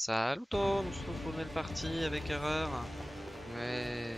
Saluto, nous sommes pour une partie avec erreur. Ouais.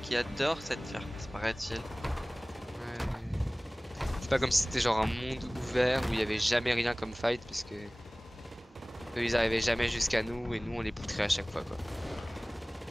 Qui adore cette carte, paraît-il. ouais. C'est pas comme si c'était genre un monde ouvert où il y avait jamais rien comme fight parce que eux ils arrivaient jamais jusqu'à nous et nous on les poutrait à chaque fois quoi.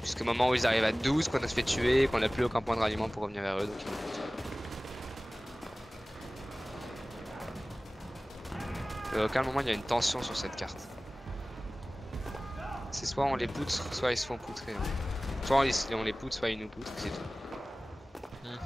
Jusqu'au moment où ils arrivent à 12, qu'on a se fait tuer, qu'on a plus aucun point de ralliement pour revenir vers eux donc ils. À aucun moment il y a une tension sur cette carte. Soit on les poutre, soit ils se font poutrer. Soit on les, on les poutre, soit ils nous poutrent, c'est tout. Mhm.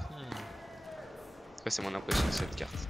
Ça c'est mon impression de cette carte.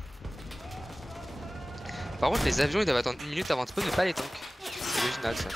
Par contre les avions ils doivent attendre une minute avant de spawn mais pas les tanks. C'est original ça.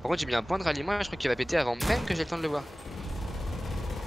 Par contre j'ai mis un point de ralliement et je crois qu'il va péter avant même que j'ai le temps de le voir.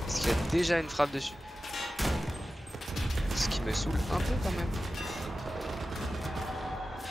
Parce qu'il y a déjà une frappe dessus. Ce qui me saoule un peu quand même.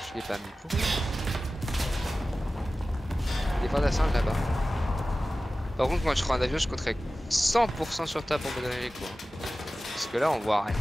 Je l'ai pas mis pour pas là-bas. Par contre quand je prends un avion je compterai 100% sur toi pour me donner les cours. Parce que là on voit rien.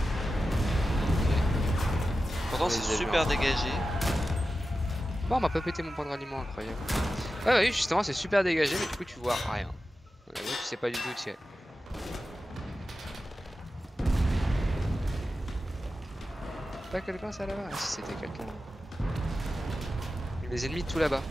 Pourtant c'est super dégagé. Bon, on m'a pas pété mon point de ralliement, incroyable. Ouais, ouais, oui, justement, c'est super dégagé, mais du coup, tu vois rien. Ouais, ouais, tu sais pas du tout tirer. Pas quelqu'un ça là-bas? Ah, si c'était quelqu'un. Les ennemis tout là-bas.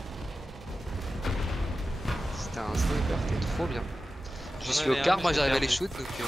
C'était un sniper, t'es trop bien. Je suis au quart, mais moi j'arrive à les shoot donc. Euh...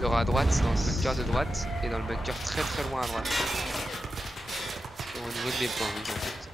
Genre à droite, dans le bunker de droite, et dans le bunker très très loin à droite. Au niveau de mes points, oui, en fait.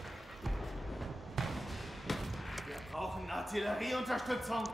Wir brauchen Artillerieunterstützung.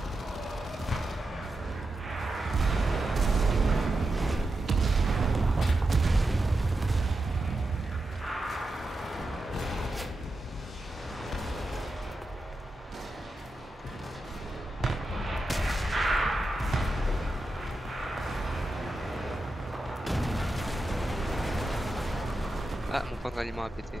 De ralliement a pété.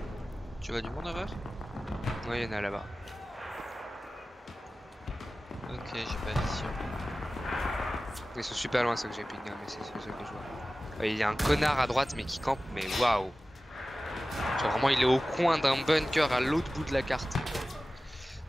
Tu vois du monde erreur Ouais, il y en a là-bas. Ok, j'ai pas vision. Ils sont super loin ceux que j'ai ping, hein, mais c'est ceux que je vois. Ouais, Il y a un connard à droite mais qui campe, mais waouh! Genre vraiment il est au coin d'un bunker à l'autre bout de la carte.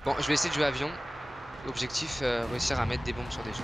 Bon, je vais essayer de jouer avion. Objectif, euh, réussir à mettre des bombes sur des gens.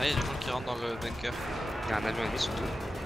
Ah, y'a du monde qui rentre dans le bunker. Il y a un avion ennemi surtout.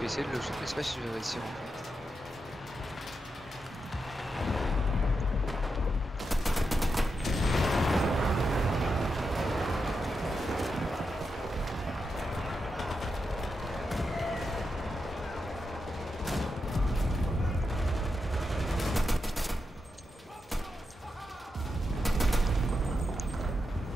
Vais essayer de le mais je sais pas si je vais réussir en fait.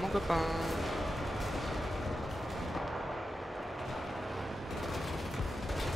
mon copain.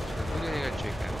Je vais vous donner la tuer quand même.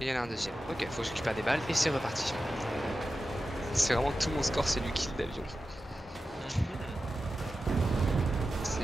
Et il y en a un deuxième. Ok, faut que je récupère des balles et c'est reparti. C'est vraiment tout mon score, c'est du kill d'avion. C'est.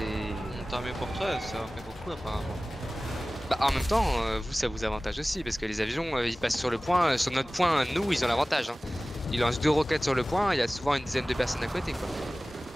Tant mieux pour toi, ça en fait beaucoup apparemment. Bah, en même temps, euh, vous, ça vous avantage aussi, parce que les avions, euh, ils passent sur le point, euh, sur notre point, nous, ils ont l'avantage. Hein. Ils lancent deux roquettes sur le point, il y a souvent une dizaine de personnes à côté, quoi.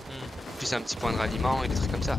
Hmm. Plus un petit point de ralliement et des trucs comme ça.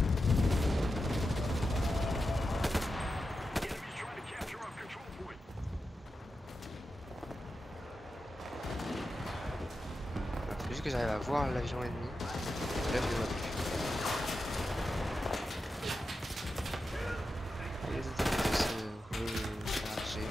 Faut juste que j'arrive à voir l'avion ennemi. Là, je le vois plus. Vont se recharger.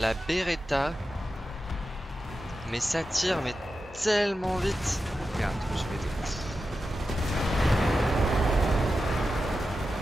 La Beretta. Mais ça tire mais tellement vite. Merde, je vais.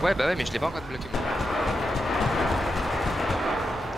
Ouais, bah ouais, mais je l'ai pas encore débloqué.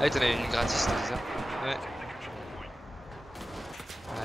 Ah t'en avais une gratis, ça Ouais.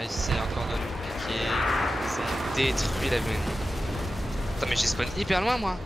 Essaie encore de le piquer. C'est détruit la mine. Attends, mais j'ai spawn hyper loin, moi.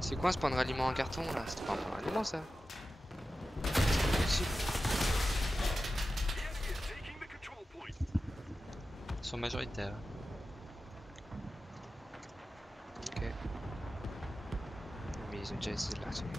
C'est quoi ce point de ralliement en carton là? C'était pas un point de ralliement ça C'est. Ils sont majoritaires. Ok. Mais ils ont déjà essayé de l'articuler.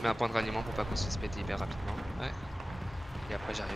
Je mets un point de ralliement pour pas qu'on se fasse péter hyper rapidement. Ouais. Et après j'arrive.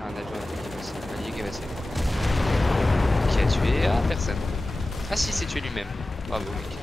Ah, un avion qui est passé. Un allié qui est passé. Qui a tué Ah, personne. Ah si, c'est tué lui-même. Bravo mec.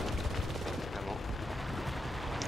Vraiment.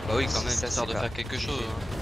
Bah oui, quand même, ça, sert de faire quelque chose. hein.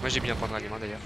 Moi j'ai bien un point de ralliement d'ailleurs.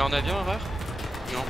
T'es en avion, erreur Non.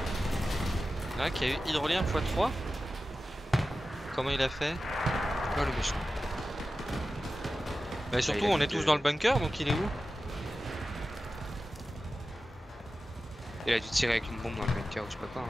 Il y en a un qui a eu hydrolien x3 Comment il a fait? Oh le méchant. Bah surtout, il a on est tous dans le bunker, donc il est où? Il a dû tirer avec une bombe dans le bunker ou je sais pas quoi. hein.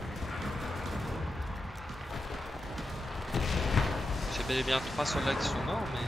J'ai bel et bien trois soldats qui sont morts, mais...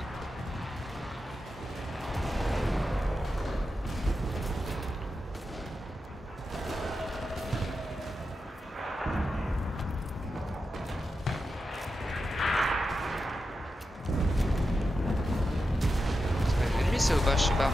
C'est un ennemi ça ou pas Je sais pas.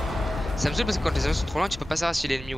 Ça me saoule parce que quand les avions sont trop tu peux pas savoir s'il est ennemi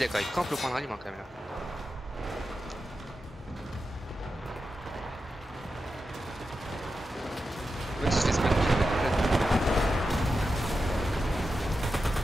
d'accord, il campe le point de ralliement quand même là.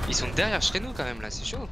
Ils sont derrière chez nous quand même là, c'est chaud.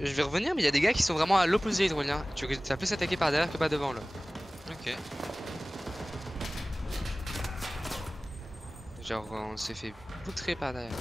Je vais revenir, mais il y a des gars qui sont vraiment à l'opposé hydrolien. Tu veux que ça peut s'attaquer par derrière que pas devant là. Ok. Genre on s'est fait poutrer par derrière.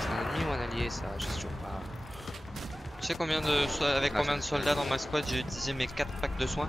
C'est un ennemi ou un allié ça, je sais toujours pas. Tu sais combien de so- avec Ah, combien de soldats dans ma squad j'ai utilisé mes 4 packs de soins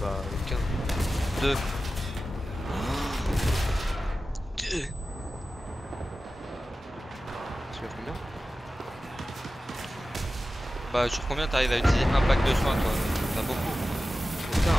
Bah aucun. Deux. Tu veux combien? Bah sur combien t'arrives à utiliser un pack de soins toi Pas beaucoup. Aucun.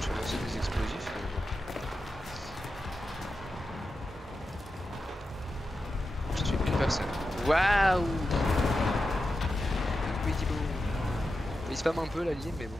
Je vais lancer des explosifs. mais bon. Je tue une personne. Waouh Oui Thibaut Peu l'allié mais bon.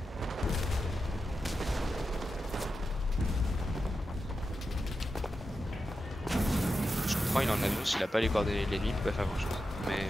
Je comprends il est en avion, s'il a pas les coordonnées de l'ennemi, il peut pas faire grand chose. Mais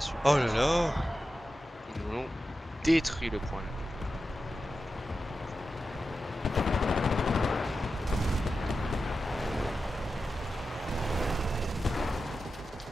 super. Oh là là Ils nous l'ont détruit le point là.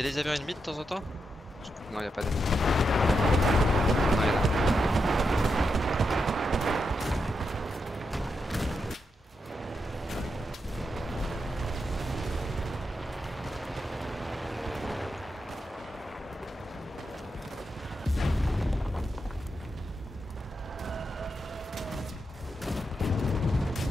Y'a des avions ennemis de temps en temps? Non, il a pas d'avion. Non, y en a.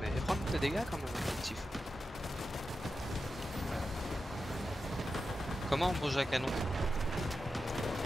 Mais il prend de dégâts quand même, effectif. Bouge à canon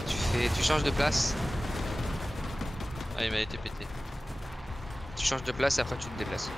Tu fais, tu changes de place, Ah il m'a été pété. tu changes de place et après tu te déplaces.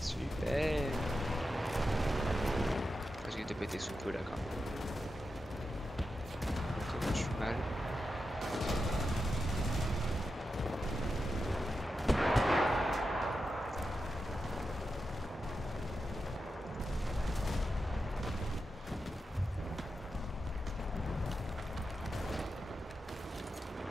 Super. Parce qu'il te pété sous peu là quand même. Comment je suis mal.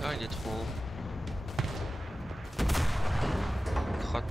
Ah il est trop haut. Crotte.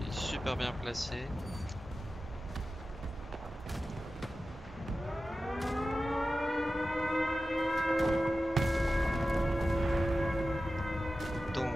Il est super bien placé. Donc.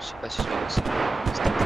Je sais pas si je vais lancer une statique.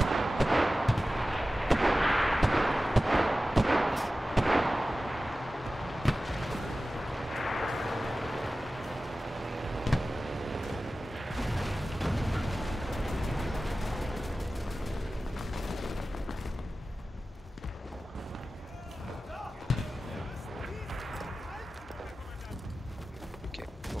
Ok, bon.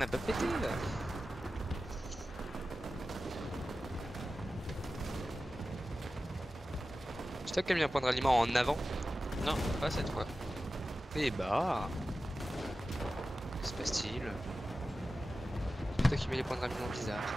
On à pas péter là. C'est toi qui as mis un point de ralliement en avant? Non, pas cette fois. Eh bah Que se passe-t-il C'est toi qui mets les points de ralliement bizarres.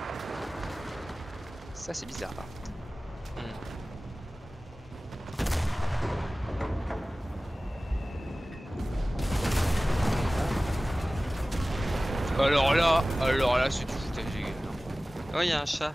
Ça c'est bizarre. Hmm. Alors là, alors là, c'est du foutage de gueule. Oh, il y a un chat.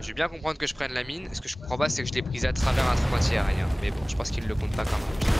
Je vais bien comprendre que je prenne la mine. Ce que je comprends pas, c'est que je l'ai prise à travers un trou anti-aérien. Mais bon, je pense qu'il le compte pas quand même.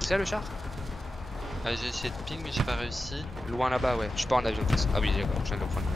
C'est ça le char? Ah, j'ai essayé de ping, mais j'ai pas réussi. Loin là-bas, ouais. Je suis pas en avion de façon. Ah oui, d'accord, je viens de le prendre.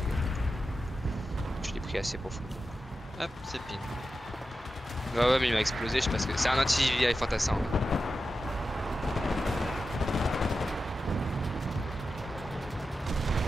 Je l'ai pris assez profond. Hop, c'est ping. Ouais, ouais, mais il m'a explosé. Je sais pas ce que c'est un anti-VI fantassin. ouais.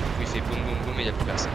Du coup, il fait boum boum boum et il y a plus personne.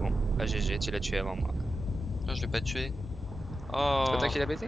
Bon, bah GG, tu l'as tué avant moi. Non, je l'ai pas tué. C'est Oh. pas toi qui l'as bêté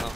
Non.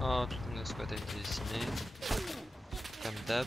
Oh, tout le squad a été décimé. Comme d'hab.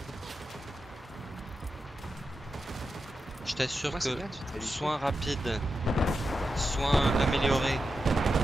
Je t'assure c'est que t'es habitué. Soins améliorés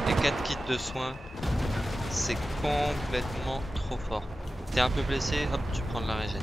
et 4 kits de soins, c'est complètement trop fort. T'es un peu blessé, hop, tu prends de la régène.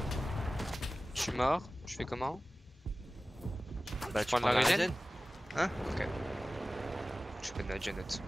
Je suis mort, je fais comment? Bah, tu prends de la régène? Hein? Ok. Je fais de la Janet.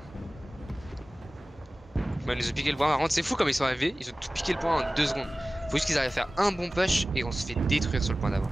Bah, ils nous ont piqué le point. Par contre, c'est fou comme ils sont arrivés. Ils ont tout piqué le point en deux secondes. Faut juste qu'ils arrivent à faire un bon push et on se fait détruire sur le point d'avant.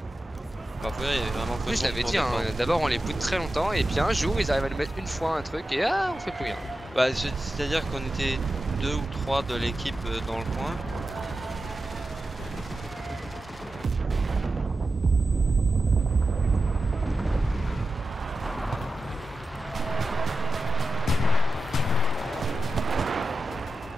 Il vraiment je l'avais dit, hein, d'abord on les boot très longtemps et puis un jour ils arrivent à nous mettre une fois un truc et ah, on fait plus rien. Bah, c'est-à-dire qu'on était deux ou trois de l'équipe euh, dans le coin.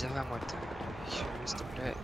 Viens vers moi, s'il te plaît.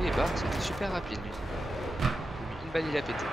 Et bah, c'était super rapide lui. Une balle, il a pété.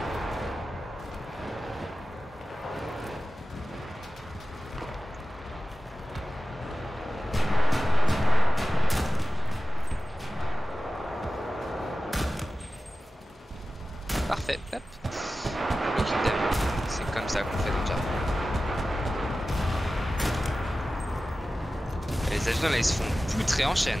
Poutrer en chaîne.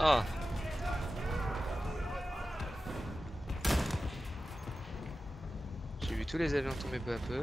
Ah, J'ai vu tous les avions tomber peu à peu.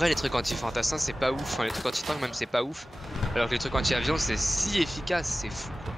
Vrai, les trucs anti-fantassins, c'est pas ouf. Enfin, les trucs anti-tank, même, c'est pas ouf. Alors que les trucs anti-avion, c'est si efficace, c'est fou. quoi.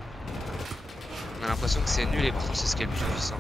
On a l'impression que c'est nul et pourtant, c'est ce qui est le plus puissant.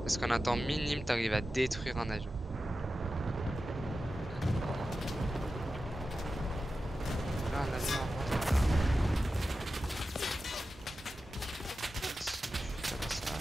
Parce qu'en un temps minime, t'arrives à détruire un avion. Là, un avion en rentre. Si je fais ça.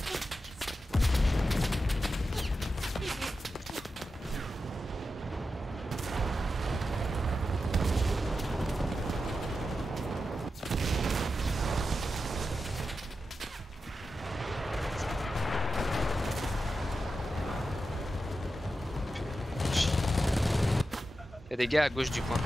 Il y a des gars à gauche du point.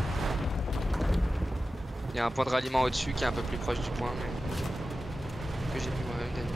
Il y a un point de ralliement au-dessus qui est un peu plus proche du point, mais que j'ai pu moi-même gagner.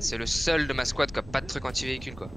C'est le seul de ma squad qui a pas de truc anti-véhicule quoi.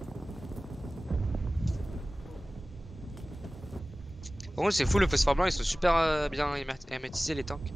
Contre c'est fou le phosphore blanc, ils sont super euh, bien hermétisés les tanks.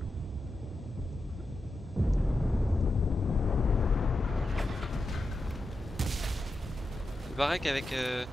Il paraît qu'avec euh,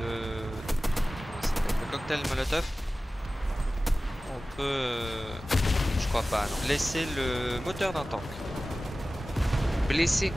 le... le cocktail Molotov, on peut euh, Je crois pas blesser le moteur d'un tank. Blessé,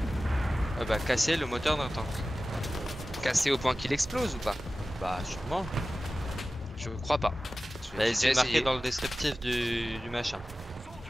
Euh, bah, casser le moteur d'un tank. cassé au point qu'il explose ou pas? Bah, sûrement. Je crois pas. J'ai Bah, c'est marqué dans le descriptif du, du machin.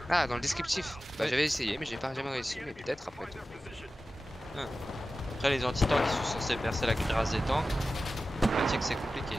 Ah dans le descriptif. Bah Oui. j'avais essayé mais j'ai pas jamais réussi mais peut-être après tout. Après, les anti-tanks qui sont censés percer la cuirasse des tanks, c'est que c'est compliqué.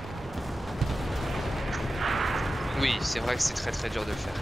Oui, c'est vrai que c'est très très dur de le faire.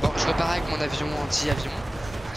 Bon, je repars avec mon avion anti-avion.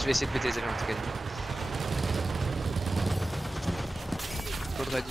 Je vais essayer de péter les avions en tout cas. Faudrait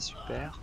super.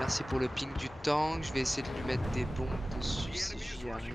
Merci pour le ping du tank. Je vais essayer de lui mettre des bombes dessus si j'y arrive.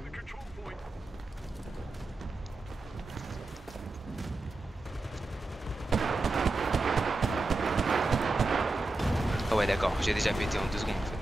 Ah ouais d'accord, j'ai déjà pété en deux secondes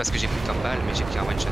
parce que j'ai pris comme balle mais j'ai pris un one shot.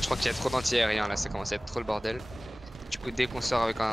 Je crois qu'il y a trop d'anti-aériens là, ça commence à être trop le bordel. Du coup dès qu'on sort avec un...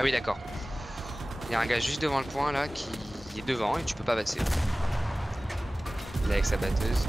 Ah oui d'accord. Il y a un gars juste devant le point là qui est devant et tu peux pas passer. Il est avec sa batteuse.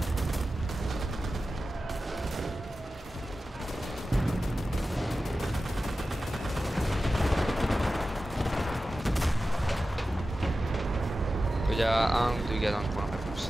Y a un ou deux gars dans le coin, pas plus.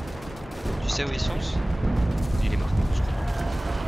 Tu sais où ils sont Il est mort. je crois.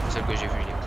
Le seul que j'ai vu, il est mort.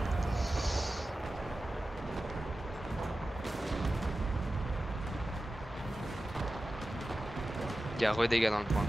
Il y a re des gars dans le coin.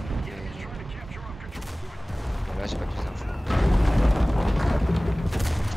là, j'ai pas plus d'infos.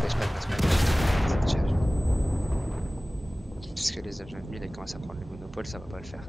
Laisse pas de masse, pas de. Parce que les avions ennemis, là, ils commencent à prendre le monopole, ça va pas le faire.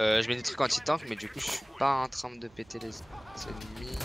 Euh, je mets des trucs anti-tank, mais du coup, je suis pas en train de péter les ennemis.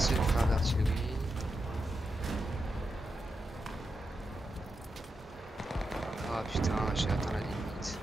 Je vais essayer de faire d'artillerie. Ah putain, j'ai atteint la limite.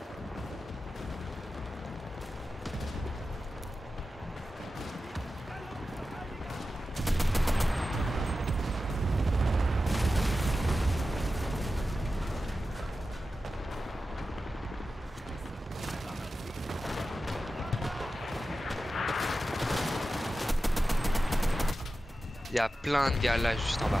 Il y a plein de gars là juste en bas.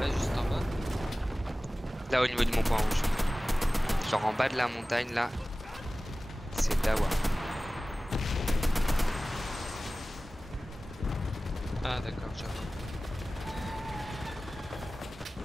Là, juste en bas. Là au niveau de mon point rouge. Genre en bas de la montagne là. C'est Dawa. Ah, d'accord.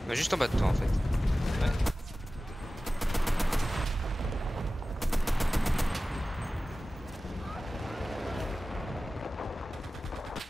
Mais juste en bas de toi en fait. Ouais.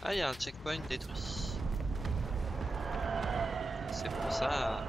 Ah, il y a un checkpoint détruit. C'est pour ça.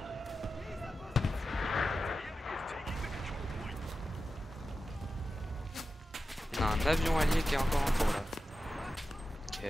On a un avion allié qui est encore en cours là. Ok.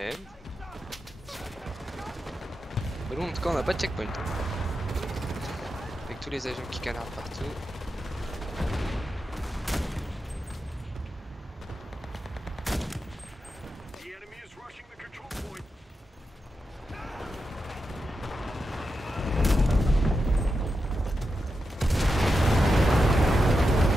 Mais nous, en tout cas, on n'a pas de checkpoint. Avec tous les avions qui canardent partout.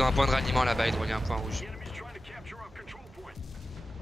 Ils ont un point de ralliement là-bas, Hydro, un point rouge.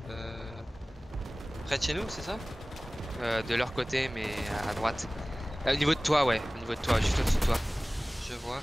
Euh... Près de chez nous, c'est ça? Euh, de leur côté, mais à droite. Euh, au niveau de toi, ouais. Au niveau de toi, juste au-dessus de toi. Je vois.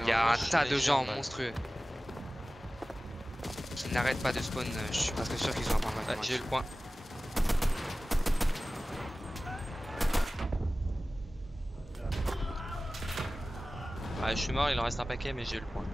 Il y a un tas de gens monstrueux. Qui n'arrêtent pas de spawn. euh, Je suis presque sûr qu'ils ont un point de Ah, j'ai eu le point. Ah, je suis mort, il en reste un paquet, mais j'ai eu le point.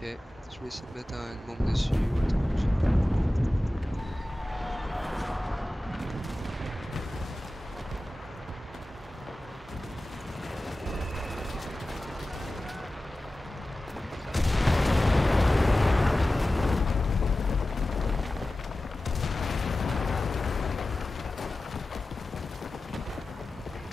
Ok, je vais essayer de mettre un- une bombe dessus.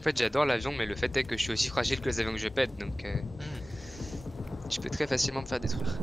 En fait, j'adore l'avion, mais le fait est que je suis aussi fragile que les avions que je pète, donc euh, Hmm. je peux très facilement me faire détruire.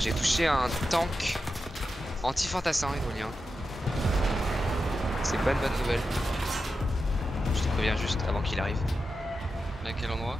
J'ai touché un tank anti-fantassin hydrolien. C'est pas une bonne nouvelle. Je te préviens juste avant qu'il arrive. À quel endroit?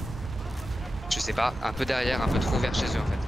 Je sais pas, un peu derrière, un peu trop vers chez eux en fait.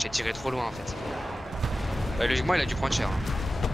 J'ai tiré trop loin en fait. Ouais, logiquement il a dû prendre cher. hein.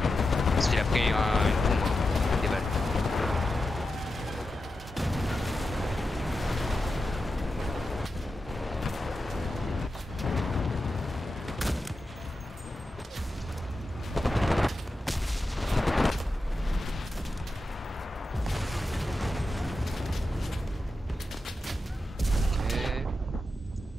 Parce qu'il a pris un- une bombe, hein, des balles.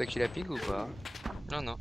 Ok. Qui la pique ou pas Non, non.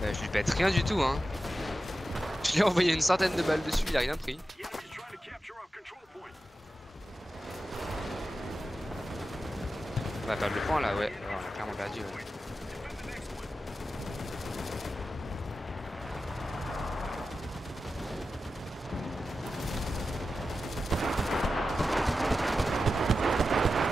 Bah, je lui pète rien du tout, hein. Je lui ai envoyé une centaine de balles dessus, il a rien pris. On va perdre le point là, ouais. Ouais, On a clairement perdu. ouais.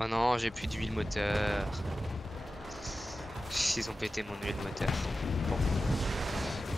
Oh non, j'ai plus d'huile moteur. Ils ont pété mon huile moteur. Bon.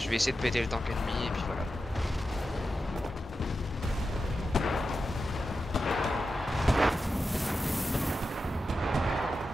Je vais essayer de péter le tank ennemi et puis voilà.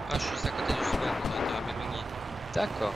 Ah, je suis juste à côté du m'éloigner. D'accord.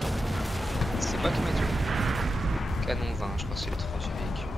C'est pas qui m'a tué. Canon 20, je crois que c'est le 3 du véhicule.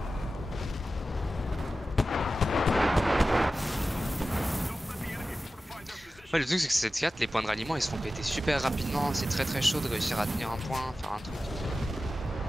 Ouais, le truc c'est que cette carte, les points de ralliement ils se font péter super rapidement, c'est très très chaud de réussir à tenir un point, faire un truc.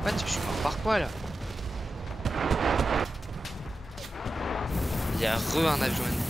What Je suis mort par quoi là Il y a re un avion ennemi.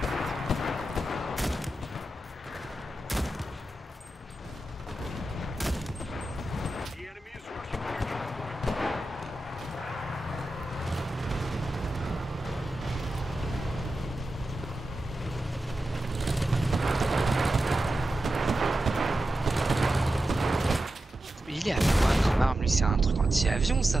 Mais il est avec quoi comme arme lui C'est un truc anti-avion ça.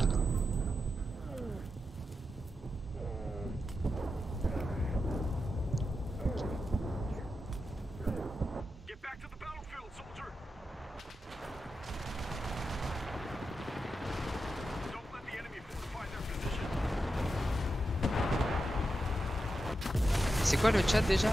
C'est quoi le chat déjà?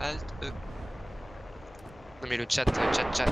Alt E. Non mais le chat, euh, chat, chat.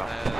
Euh,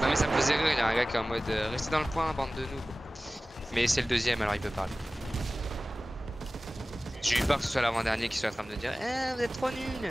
Non mais ça me faisait rire, il y a un gars qui est en mode euh, restez dans le point, bande de nous. Mais c'est le deuxième alors il peut parler. J'ai eu peur que ce soit l'avant-dernier qui soit en train de me dire Eh vous êtes trop nuls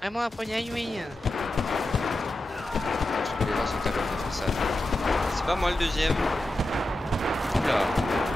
Vraiment prenez un oui Les gens sont capables de faire ça. c'est pas moi le deuxième. Oula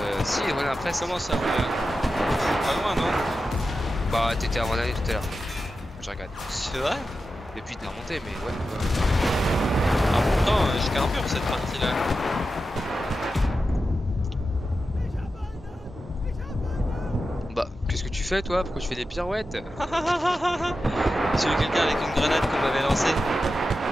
Euh si, voilà après ça Comment ça. Pas loin non? Bah t'étais avant-dernier tout à l'heure. Je regarde. C'est vrai? Depuis t'es remonté mais ouais. ouais. Pourtant euh, je carbure cette partie là. Bah qu'est-ce que tu fais toi? Pourquoi tu fais des pirouettes? J'ai eu quelqu'un avec une grenade qu'on m'avait lancée?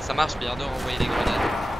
Ça marche bien de renvoyer des grenades.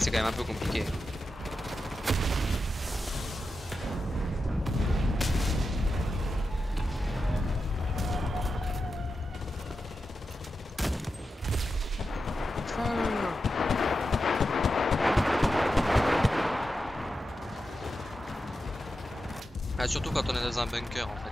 C'est quand même un peu compliqué. Ah, surtout quand on est dans un bunker en fait.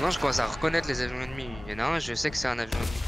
Non je commence à reconnaître les avions ennemis. Il y en a un, je sais que c'est un avion ennemi.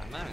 Pas mal.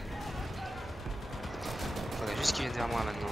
Faudrait juste qu'il vienne vers moi maintenant.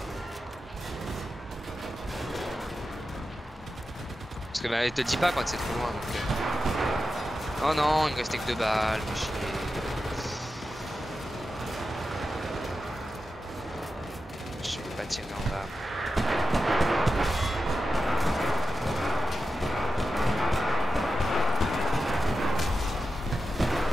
Parce que bah il te dit pas quand c'est trop loin donc. euh. Oh non, il me restait que deux balles, chier.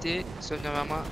Péter, vers moi.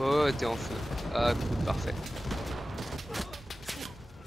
Oh, t'es en feu. Ah, cool, parfait.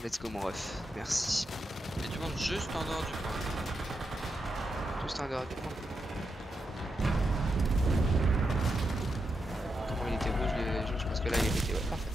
Let's go, mon ref. Merci. A du monde juste en dehors du point. Juste en dehors du point. Comment il était rouge le jeu Je pense que là il était ouais, parfait.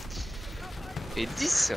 Et 10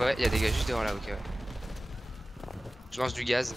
Ouais, il y a des gars juste devant là, ok, ouais. Je lance du gaz.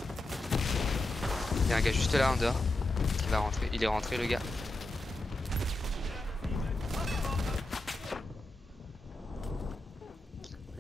Il y a un gars juste là en dehors. Il est rentré le gars.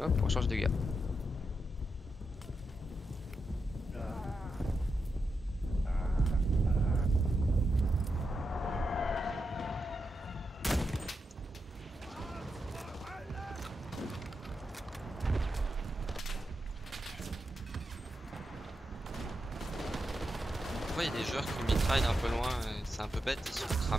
Hop, on change de gars.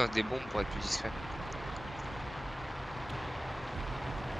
Lance des bombes pour être plus discret.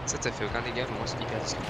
Ça, ça fait aucun dégât, mais moi c'est hyper discret.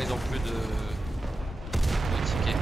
Ils ont plus de, de tickets.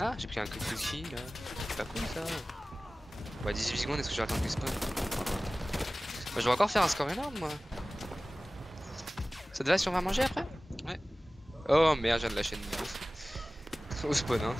Ah, j'ai pris un coup de cookie là. C'est pas cool ça. Bah 18 secondes, est-ce que je vais attendre qu'il spawn Bah, Je vais encore faire un score énorme moi. Ça te va si on va manger après? Ouais. Oh merde, je viens de lâcher une bouffe. Au spawn hein.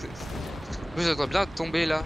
Moi j'attends bien de tomber là.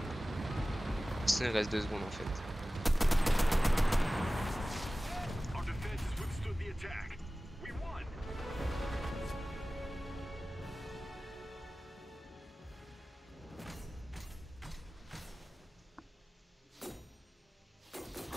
Ça il reste 2 secondes en fait.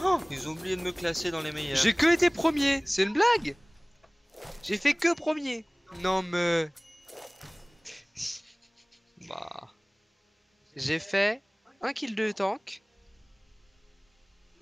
Oh Ils ont oublié de me classer dans les meilleurs. J'ai que été premier, c'est une blague? J'ai fait que premier Non mais... Bah, J'ai fait un kill de tank.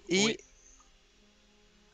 Et Oui.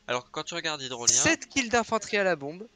Alors quand tu regardes Hydrolien, 7 kills d'infanterie à la bombe.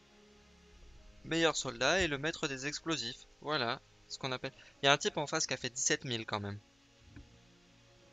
meilleur soldat et le maître des explosifs. Voilà ce qu'on appelle. Il y a un type en face qui a fait 17 000 quand même.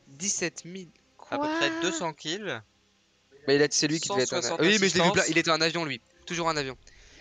17 000. Quoi À peu près 200 kills. Bah, il a c'est lui qui devait être un... 160 Oui mais je l'ai vu. Il était un avion lui. Toujours un avion.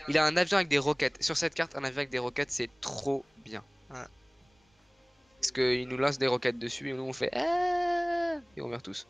Il a un avion avec des roquettes. Sur cette carte, un avion avec des roquettes, c'est trop bien. Parce qu'il nous lance des roquettes dessus et nous on fait Ah et on meurt tous.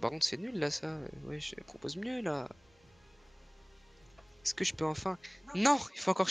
Par contre c'est nul là ça. Ouais je propose mieux là. Est-ce que je peux enfin? Non Il faut encore